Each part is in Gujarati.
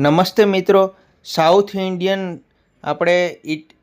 નમસ્તે મિત્રો. સાઉથ ઇન્ડિયન આપણે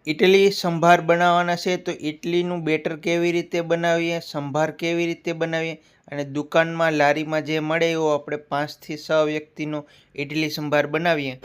ઇટલી સંભાર બનાવવાના છે. તો ઇડલીનું બેટર કેવી રીતે બનાવીએ? સંભાર કેવી રીતે બનાવીએ? અને દુકાનમાં લારીમાં જે મળે એવો આપણે પાંચથી છ વ્યક્તિનો ઇડલી સંભાર બનાવીએ.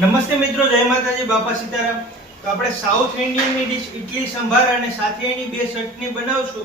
નમસ્તે મિત્રો, જય માતાજી, બાપા સીતારામ. તો આપણે સાઉથ ઇન્ડિયનની ડીશ ઇડલી સંભાર અને સાથે એની બે ચટણી બનાવશું.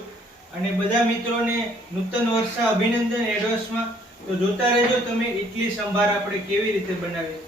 અને બધા મિત્રોને નૂતન વર્ષા અભિનંદન એડવાન્સમાં તો જોતા રહેજો તમે ઇડલી સંભાર આપણે કેવી રીતે બનાવીએ.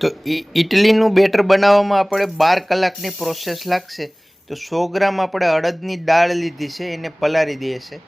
તો ઇડલીનું બેટર બનાવવામાં આપણે બાર કલાકની પ્રોસેસ લાગશે. તો સો ગ્રામ આપણે અડદની દાળ લીધી છે, એને પલાળી દઈએ છે.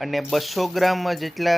અને બસો ગ્રામ જેટલા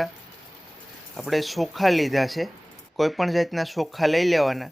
આપણે ચોખા લીધા છે કોઈપણ જાતના ચોખા લઈ લેવાના.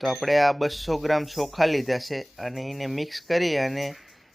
તો આપણે આ બસો ગ્રામ ચોખા લીધા છે અને એને મિક્સ કરી અને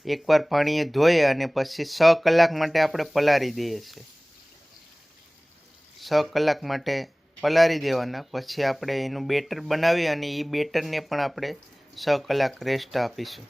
એકવાર પાણીએ ધોઈ અને પછી છ કલાક માટે આપણે પલાળી દઈએ છીએ. છ કલાક માટે પલાળી દેવાના. પછી આપણે એનું બેટર બનાવી અને એ બેટરને પણ આપણે છ કલાક રેસ્ટ આપીશું.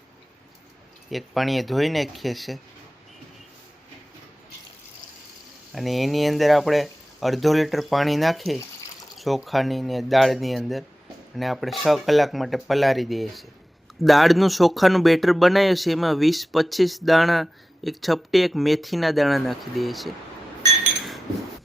એક પાણીએ ધોઈ નાખીએ છીએ અને એની અંદર આપણે અડધો લીટર પાણી નાખી ચોખાની ને દાળની અંદર અને આપણે છ કલાક માટે પલાળી દઈએ છીએ. દાળનું ચોખાનું બેટર બનાવીએ છીએ એમાં વીસ પચીસ દાણા, એક છપટી, એક મેથીના દાણા નાખી દઈએ છીએ.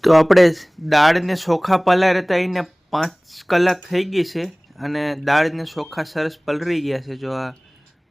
તો આપણે દાળને ચોખા પલાળતા એને પાંચ કલાક થઈ ગઈ છે અને દાળને ચોખા સરસ પલળી ગયા છે, જો આ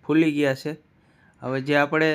ફૂલી ગયા છે. હવે જે આપણે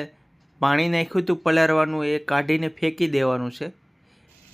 પાણી નાખ્યું હતું પલાળવાનું એ કાઢીને ફેંકી દેવાનું છે.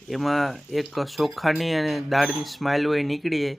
એમાં એક ચોખાની અને દાળની સ્માઇલ હોય નીકળીએ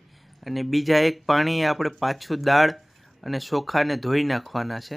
અને બીજા એક પાણી આપણે પાછું દાળ અને ચોખાને ધોઈ નાખવાના છે.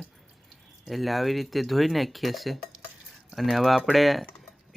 એટલે આવી રીતે ધોઈ નાખીએ છીએ અને હવે આપણે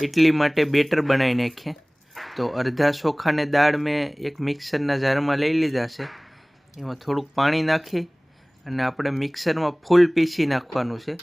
ઇડલી માટે બેટર બનાવી નાખીએ. તો અડધા ચોખાને દાળ મેં એક મિક્સરના જારમાં લઈ લીધા છે. એમાં થોડુંક પાણી નાખી અને આપણે મિક્સરમાં ફૂલ પીસી નાખવાનું છે.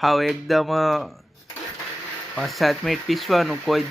હાવ એકદમ પાંચ સાત મિનિટ પીસવાનું. કોઈ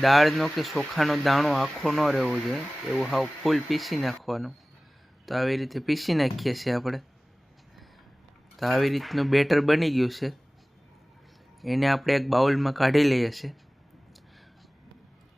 દાળનો કે ચોખાનો દાણો આખો ન રહેવો જોઈએ. એવું હાવ ફૂલ પીસી નાખવાનું. તો આવી રીતે પીસી નાખીએ છીએ આપણે. તો આવી રીતનું બેટર બની ગયું છે. એને આપણે એક બાઉલમાં કાઢી લઈએ છીએ.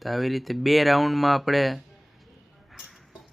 તો આવી રીતે બે રાઉન્ડમાં આપણે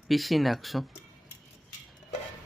પીસી નાખશું.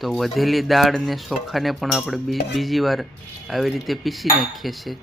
તો વધેલી દાળ ને ચોખાને પણ આપણે બીજી વાર આવી રીતે પીસી નાખીએ છીએ.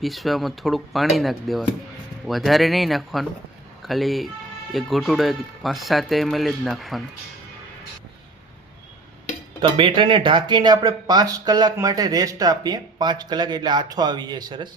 પીસવામાં થોડુંક પાણી નાખી દેવાનું. વધારે નહીં નાખવાનું. ખાલી એક ઘૂંટડો એક પાંચ સાત એમએલ જ નાખવાનું. તો બેટરને ઢાંકીને આપણે પાંચ કલાક માટે રેસ્ટ આપીએ. પાંચ કલાક એટલે આછો આવી જાય સરસ.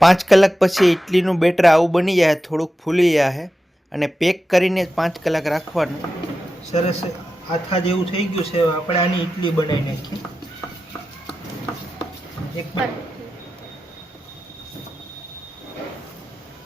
પાંચ કલાક પછી ઇડલીનું બેટર આવું બની જાય, થોડુંક ફૂલી જાય અને પેક કરીને પાંચ કલાક રાખવાનું. સરસ આથા જેવું થઈ ગયું છે આપણે આની ઇડલી બનાવી નાખીએ. એક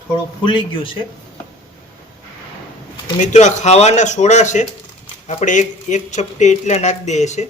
થોડું ફૂલી ગયું છે. મિત્રો આ ખાવાના સોડા છે. આપણે એક એક ચપટી એટલા નાખી દઈએ છે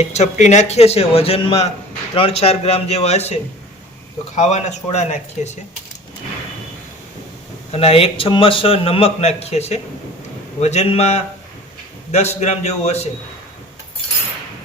એક ચપટી નાખીએ છીએ, વજનમાં ત્રણ ચાર ગ્રામ જેવા હશે, તો ખાવાના સોડા નાખીએ છીએ. અને એક ચમચ નમક નાખીએ છીએ, વજનમાં દસ ગ્રામ જેવું હશે.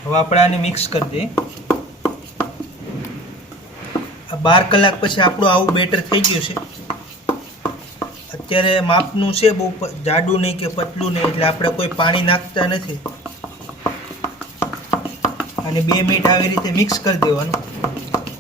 હવે આપણે આને મિક્સ કરી દઈએ. આ બાર કલાક પછી આપણું આવું બેટર થઈ ગયું છે. અત્યારે માપનું છે બહુ જાડું નહીં કે પતલું નહીં, એટલે આપણે કોઈ પાણી નાખતા નથી. અને બે મિનિટ આવી રીતે મિક્સ કરી દેવાનું.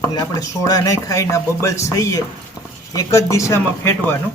એટલે આપણે સોડા નહીં ખાઈને આ બબલ્સ થઈએ, એક જ દિશામાં ફેટવાનું.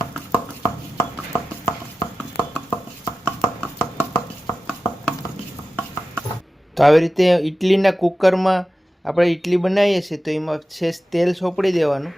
તો આવી રીતે ઇડલીના કુકરમાં આપણે ઇડલી બનાવીએ છીએ, તો એમાં શેષ તેલ સોપડી દેવાનું.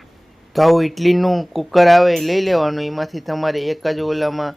આવું ઇડલીનું કુકર આવે એ લઈ લેવાનું. એમાંથી તમારે એક જ ઓલામાં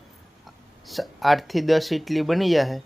આઠથી દસ ઇડલી બની જશે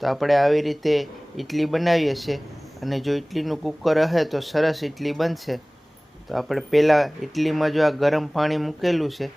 તો આપણે આવી રીતે ઇડલી બનાવીએ છીએ. અને જો ઇડલીનું કુકર હશે તો સરસ ઇડલી બનશે. તો આપણે પહેલાં ઇડલીમાં જો આ ગરમ પાણી મૂકેલું છે.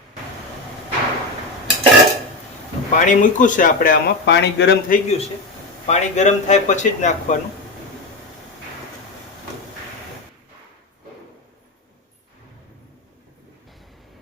પાણી મૂક્યું છે આપણે આમાં. પાણી ગરમ થઈ ગયું છે. પાણી ગરમ થાય પછી જ નાખવાનું.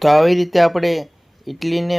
તો આવી રીતે આપણે ઇડલીને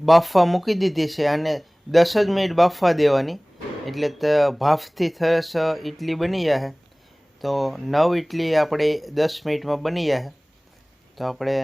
બાફવા મૂકી દીધી છે અને દસ જ મિનિટ બાફવા દેવાની. એટલે ભાફથી સરસ ઇડલી બની જશે તો નવ ઇડલી આપણે દસ મિનિટમાં બની જશે તો આપણે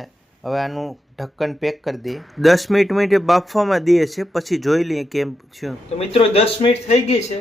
હવે આનું ઢક્કન પેક કરી દઈએ. દસ મિનિટ મિનિટે બાફવામાં દઈએ છે, પછી જોઈ લઈએ કેમ શું તો મિત્રો દસ મિનિટ થઈ ગઈ છે.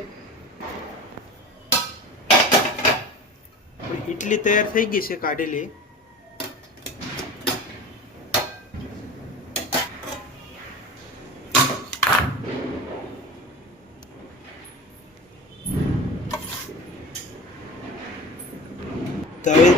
ઇડલી તૈયાર થઈ ગઈ છે, કાઢી લઈએ.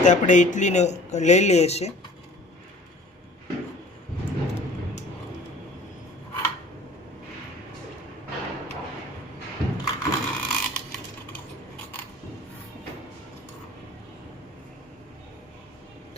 રીતે આપણે ઇડલીને લઈ લઈએ છીએ.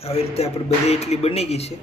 આવી રીતે આપણે બધી ઇડલી બની ગઈ છે.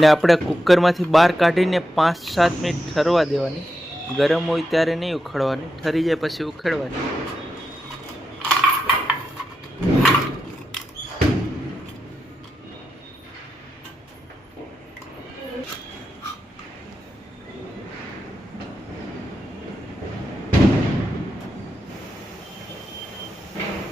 એટલે આપણે કુકરમાંથી બહાર કાઢીને પાંચ સાત મિનિટ ઠરવા દેવાની. ગરમ હોય ત્યારે નહીં ઉખડવાની, ઠરી જાય પછી ઉખેડવાની.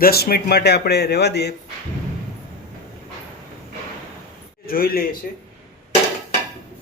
દસ મિનિટ માટે આપણે રહેવા દઈએ. જોઈ લઈએ છીએ.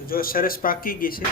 જો સરસ પાકી ગઈ છે.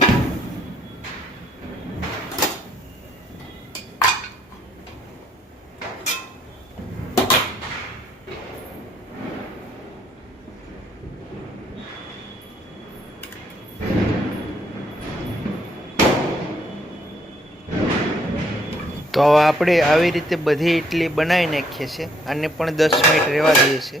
તો હવે આપણે આવી રીતે બધી ઇડલી બનાવી નાખીએ છીએ આને પણ દસ મિનિટ રહેવા દઈએ છીએ.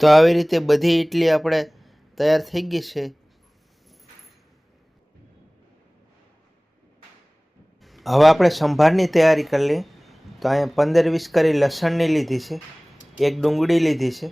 તો આવી રીતે બધી ઇડલી આપણે તૈયાર થઈ ગઈ છે. હવે આપણે સંભારની તૈયારી કરી લઈએ. તો અહીંયા પંદર વીસ કરી લસણની લીધી છે, એક ડુંગળી લીધી છે.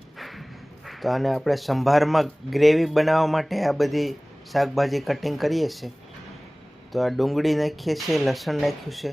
તો આને આપણે સંભારમાં ગ્રેવી બનાવવા માટે આ બધી શાકભાજી કટિંગ કરીએ છીએ. તો આ ડુંગળી નાખીએ છીએ, લસણ નાખ્યું છે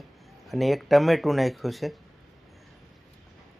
અને એક ટમેટું નાખ્યું છે.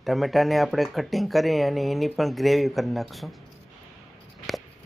ટમેટાને આપણે કટિંગ કરી અને એની પણ ગ્રેવી કરી નાખશું.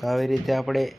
તો આવી રીતે આપણે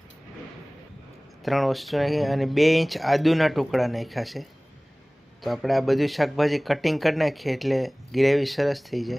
ત્રણ વસ્તુ નાખી અને બે ઇંચ આદુના ટુકડા નાખ્યા છે. તો આપણે આ બધું શાકભાજી કટિંગ કરી નાખીએ એટલે ગ્રેવી સરસ થઈ જાય.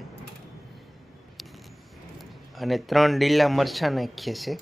અને ત્રણ લીલા મરચાં નાખીએ છીએ.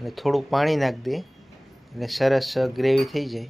અને થોડું પાણી નાખી દઈએ એટલે સરસ ગ્રેવી થઈ જાય.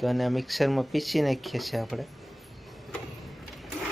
તો આને મિક્સરમાં પીસી નાખીએ છીએ આપણે.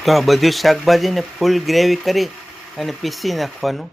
તો આ બધું શાકભાજીને ફૂલ ગ્રેવી કરી અને પીસી નાખવાનું.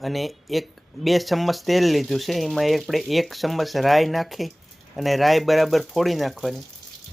અને એક બે ચમચ તેલ લીધું છે. એમાં આપણે એક ચમચ રાઈ નાખી. અને રાય બરાબર ફોડી નાખવાની.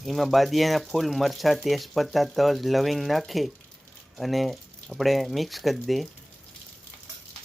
એમાં બાદિયાના ફૂલ, મરચાં, તેજપત્તા, તજ, લવિંગ નાખી અને આપણે મિક્સ કરી દઈએ.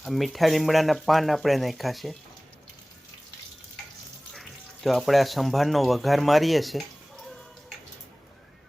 આ મીઠા લીમડાના પાન આપણે નાખ્યા છે. તો આપણે આ સંભારનો વઘાર મારીએ છીએ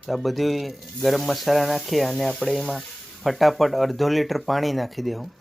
તો આ બધું ગરમ મસાલા નાખી અને આપણે એમાં ફટાફટ અડધો લીટર પાણી નાખી દેવું.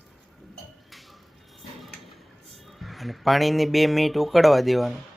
અને પાણીની બે મિનિટ ઉકળવા દેવાનું.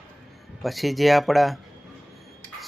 પછી જે આપણા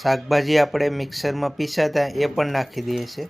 શાકભાજી આપણે મિક્સરમાં પીસાતા એ પણ નાખી દઈએ છીએ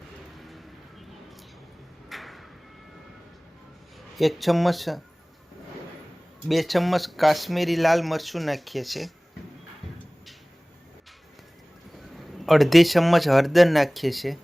એક ચમચ, બે ચમચ કાશ્મીરી લાલ મરચું નાખીએ છીએ અડધી ચમચ હળદર નાખીએ છીએ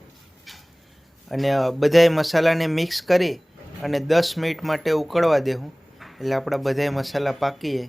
અને બધાય મસાલાને મિક્સ કરી અને દસ મિનિટ માટે ઉકળવા દેવું. એટલે આપણા બધાય મસાલા પાકીએ.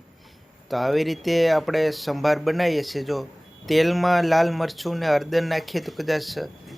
તો આવી રીતે આપણે સંભાર બનાવીએ છીએ. જો તેલમાં લાલ મરચું ને હળદર નાખીએ તો કદાચ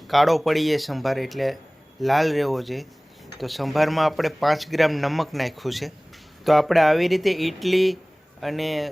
કાળો પડી જાય સંભાર એટલે લાલ રહેવો જોઈએ. તો સંભારમાં આપણે પાંચ ગ્રામ નમક નાખ્યું છે. તો આપણે આવી રીતે ઇડલી અને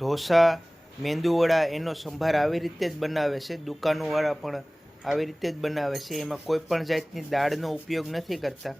ઢોસા મેંદુવડા એનો સંભાર આવી રીતે જ બનાવે છે. દુકાનોવાળા પણ આવી રીતે જ બનાવે છે. એમાં કોઈ પણ જાતની દાળનો ઉપયોગ નથી કરતા.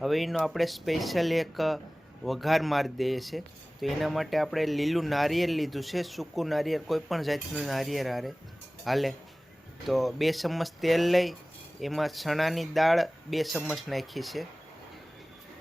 હવે એનો આપણે સ્પેશિયલ એક વઘાર મારી દઈએ છીએ. તો એના માટે આપણે લીલું નારિયેળ લીધું છે, સૂકું નારિયેળ, કોઈ પણ જાતનું નારિયેળ હારે. હાલે. તો બે ચમચ તેલ લઈ, એમાં ચણાની દાળ બે ચમચ નાખી છે.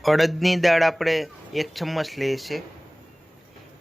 અડદની દાળ આપણે એક ચમચ લઈએ છીએ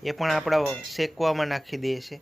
એ પણ આપણા શેકવામાં નાખી દઈએ છીએ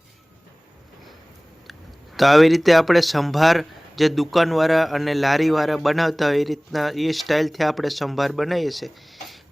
તો આવી રીતે આપણે સંભાર જે દુકાનવાળા અને લારીવાળા બનાવતા હોય એ રીતના એ સ્ટાઇલથી આપણે સંભાર બનાવીએ છીએ.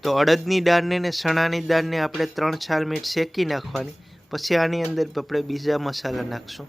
તો અડદની દાળને ને ચણાની દાળને આપણે ત્રણ ચાર મિનિટ શેકી નાખવાની. પછી આની અંદર આપણે બીજા મસાલા નાખશું.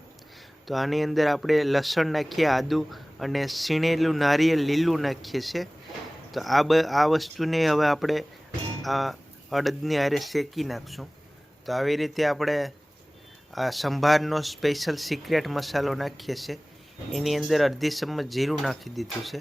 તો આની અંદર આપણે લસણ નાખીએ, આદું અને સીણેલું નારિયેળ લીલું નાખીએ છીએ તો આ બ, આ વસ્તુને હવે આપણે આ અડદની હારે શેકી નાખશું. તો આવી રીતે આપણે આ સંભારનો સ્પેશિયલ સિક્રેટ મસાલો નાખીએ છીએ એની અંદર અડધી ચમચ જીરું નાખી દીધું છે.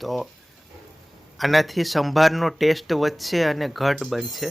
તો આનાથી સંભારનો ટેસ્ટ વધશે અને ઘટ બનશે.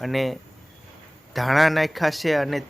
અને ધાણા નાખાશે અને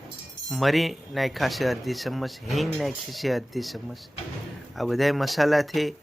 મરી નાખાશે અડધી ચમચ, હિંગ નાખી અડધી ચમચ. આ બધાય મસાલાથી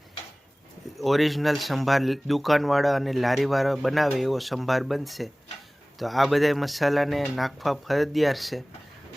ઓરિજિનલ સંભાર દુકાનવાળા અને લારીવાળા બનાવે એવો સંભાર બનશે. તો આ બધા મસાલાને નાખવા ફરજિયાત છે.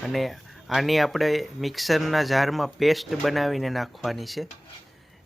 અને આની આપણે મિક્સરના જારમાં પેસ્ટ બનાવીને નાખવાની છે.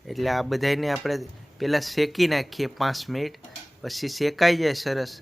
એટલે આ બધાને આપણે પહેલાં શેકી નાખીએ પાંચ મિનિટ, પછી શેકાઈ જાય સરસ.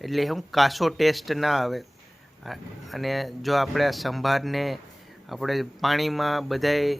એટલે શું કાસો ટેસ્ટ ના આવે. અને જો આપણે આ સંભારને આપણે પાણીમાં બધાય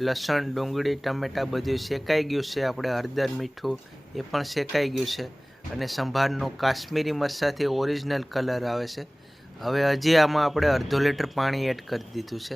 લસણ, ડુંગળી, ટમેટાં બધું શેકાઈ ગયું છે, આપણે હળદર, મીઠું એ પણ શેકાઈ ગયું છે. અને સંભારનો કાશ્મીરી મરસાથી ઓરિજિનલ કલર આવે છે. હવે હજી આમાં આપણે અડધો લીટર પાણી એડ કરી દીધું છે.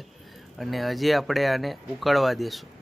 અને હજી આપણે આને ઉકળવા દઈશું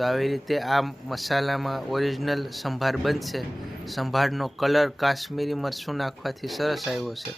તો આવી રીતે આ મસાલામાં ઓરિજિનલ સંભાર બનશે. સંભારનો કલર કાશ્મીરી મરચું નાખવાથી સરસ આવ્યો છે.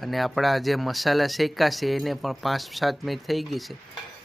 અને આપણા જે મસાલા શેકા છે એને પણ પાંચ સાત મિનિટ થઈ ગઈ છે.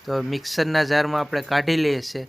તો મિક્સરના જારમાં આપણે કાઢી લઈએ છીએ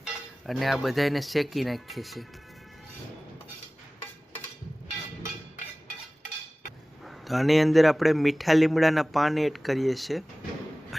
અને આ બધાને શેકી નાખીએ છીએ. તો આની અંદર આપણે મીઠા લીમડાના પાન એડ કરીએ છીએ.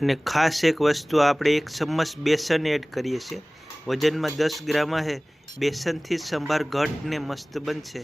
અને ખાસ એક વસ્તુ આપણે એક ચમચ બેસન એડ કરીએ છીએ. વજનમાં દસ ગ્રામ છે બેસનથી જ સંભાર ઘટ ને મસ્ત બનશે.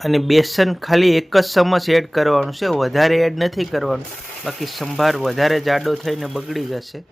અને બેસન ખાલી એક જ ચમચ એડ કરવાનું છે. વધારે એડ નથી કરવાનું. બાકી સંભાર વધારે જાડો થઈને બગડી જશે.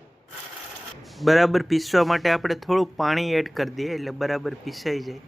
બરાબર પીસવા માટે આપણે થોડું પાણી એડ કરી દઈએ એટલે બરાબર પીસાઈ જાય.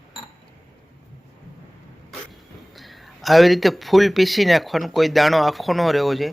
આવી રીતે ફૂલ પીસી નાખવાનું કોઈ દાણો આખો ન રહેવો જોઈએ.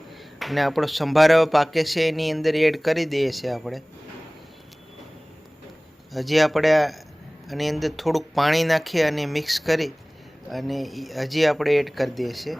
અને આપણો સંભાર પાકે છે એની અંદર એડ કરી દઈએ છીએ આપણે. હજી આપણે આની અંદર થોડુંક પાણી નાખી અને મિક્સ કરી અને હજી આપણે એડ કરી દઈએ છીએ.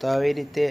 તો આવી રીતે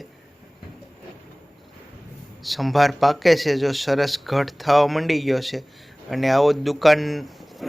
સંભાર પાકે છે, જો સરસ ઘટ થવા માંડી ગયો છે અને આવો દુકાન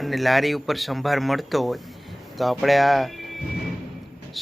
અને લારી ઉપર સંભાર મળતો હોય, તો આપણે આ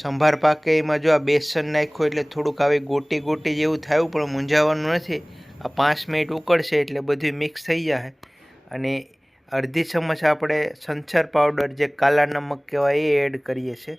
સંભાર પાકે એમાં જો આ બેસન નાખ્યું એટલે થોડુંક આવી ગોટી ગોટી જેવું થયું, પણ મૂંઝાવાનું નથી. આ પાંચ મિનિટ ઉકળશે એટલે બધું મિક્સ થઈ જાય અને અડધી ચમચ આપણે સંચર પાવડર જે કાલા નમક કહેવાય એ એડ કરીએ છીએ.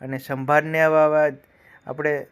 અને સંભારને આવા આપણે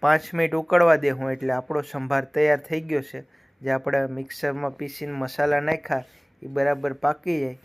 પાંચ મિનિટ ઉકળવા દેવું એટલે આપણો સંભાર તૈયાર થઈ ગયો છે. જે આપણે મિક્સરમાં પીસીને મસાલા નાખ્યા, એ બરાબર પાકી જાય.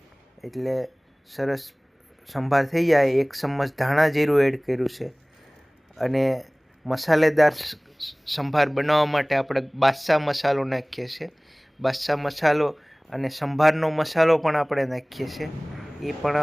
એટલે સરસ સંભાર થઈ જાય. એક ચમચ ધાણા જીરું એડ કર્યું છે. અને મસાલેદાર સંભાર બનાવવા માટે આપણે બાદશાહ મસાલો નાખીએ છીએ. બાદશાહ મસાલો અને સંભારનો મસાલો પણ આપણે નાખીએ છીએ. એ પણ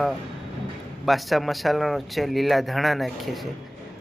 બાદશાહ મસાલાનો છે, લીલા ધાણા નાખીએ છીએ.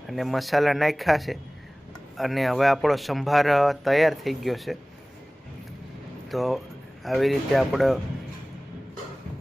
અને મસાલા નાખ્યા છે. અને હવે આપણો સંભાર તૈયાર થઈ ગયો છે. તો આવી રીતે આપણે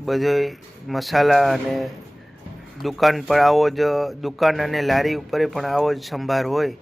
બધો મસાલા અને દુકાન પર આવો જ દુકાન અને લારી ઉપર પણ આવો જ સંભાર હોય.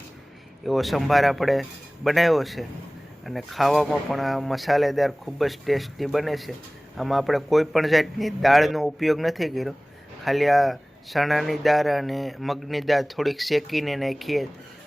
એવો સંભાર આપણે બનાવ્યો છે. અને ખાવામાં પણ આ મસાલેદાર ખૂબ જ ટેસ્ટી બને છે. આમાં આપણે કોઈ પણ જાતની દાળનો ઉપયોગ નથી કર્યો. ખાલી આ ચણાની દાળ અને મગની દાળ થોડીક શેકીને નાખીએ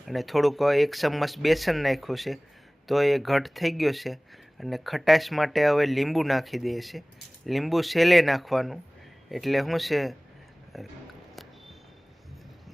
અને થોડુંક એક ચમચ બેસન નાખ્યું છે, તો એ ઘટ થઈ ગયો છે અને ખટાશ માટે હવે લીંબુ નાખી દઈએ છે લીંબુ સેલે નાખવાનું. એટલે શું છે,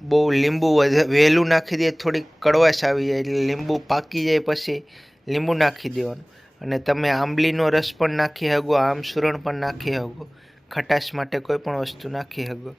બહુ લીંબુ વહેલું નાખી દઈએ, થોડીક કડવાશ આવી જાય એટલે લીંબુ પાકી જાય પછી લીંબુ નાખી દેવાનું. અને તમે આંબલીનો રસ પણ નાખી શકો, આમ સુરણ પણ નાખી શકો. ખટાશ માટે કોઈ પણ વસ્તુ નાખી શકો.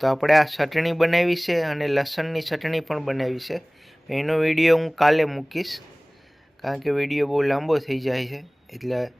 તો આપણે આ ચટણી બનાવી છે અને લસણની ચટણી પણ બનાવી છે. એનો વીડિયો હું કાલે મૂકીશ, કારણ કે વીડિયો બહુ લાંબો થઈ જાય છે, એટલે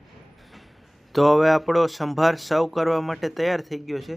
તો હવે આપણો સંભાર સર્વ કરવા માટે તૈયાર થઈ ગયો છે.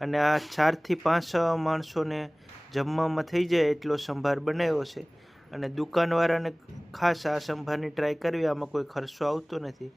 અને આ ચારથી પાંચ માણસોને જમવામાં થઈ જાય એટલો સંભાર બનાવ્યો છે. અને દુકાનવાળાને ખાસ આ સંભારની ટ્રાય કરવી, આમાં કોઈ ખર્ચો આવતો નથી.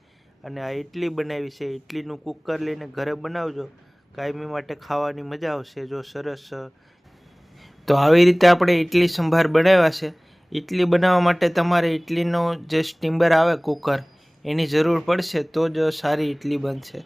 અને આ ઇડલી બનાવી છે ઇડલીનું કુકર લઈને ઘરે બનાવજો. કાયમી માટે ખાવાની મજા આવશે, જો સરસ તો આવી રીતે આપણે ઇડલી સંભાર બનાવ્યા છે. ઇડલી બનાવવા માટે તમારે ઇડલીનો જે સ્ટીમ્બર આવે કુકર એની જરૂર પડશે તો જ સારી ઇડલી બનશે.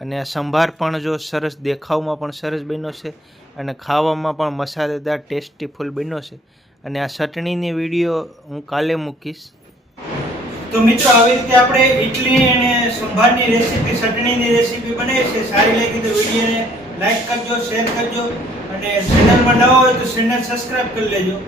અને આ સંભાર પણ જો સરસ દેખાવમાં પણ સરસ બન્યો છે અને ખાવામાં પણ મસાલેદાર ટેસ્ટીફુલ બન્યો છે. અને આ ચટણીની વીડિયો હું કાલે મૂકીશ. તો મિત્રો, આવી રીતે આપણે ઇડલી અને સંભારની રેસીપી ચટણીની રેસીપી બનાવી છે. સારી લાગી તો વિડીયોને લાઈક કરજો શેર કરજો અને ચેનલમાં નવા હોય તો ચેનલ સબસ્ક્રાઇબ કરી લેજો.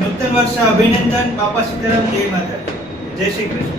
નૂતન વર્ષ અભિનંદન. બાપા સીતારામ, જય માતા જય શ્રી કૃષ્ણ.